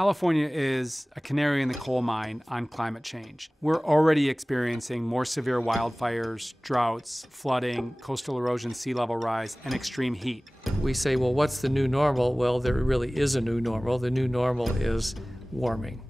California is a canary in the coal mine on climate change. We're already experiencing more severe wildfires, droughts, flooding, coastal erosion, sea level rise, and extreme heat. We say, well, what's the new normal? Well, there really is a new normal. The new normal is warming.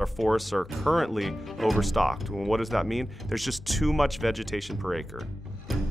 Our forests are currently overstocked. And what does that mean? There's just too much vegetation per acre.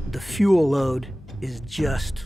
The fuel load is just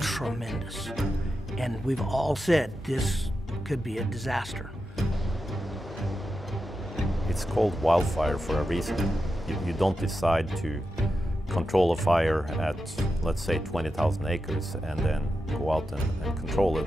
tremendous. And we've all said this could be a disaster. It's called wildfire for a reason. You, you don't decide to control a fire at, let's say, 20,000 acres and then go out and, and control it.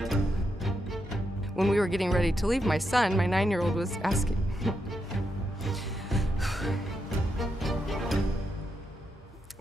When we were getting ready to leave, my son, my nine year old, was asking.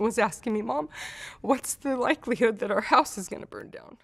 was asking me, Mom, what's the likelihood that our house is going to burn down?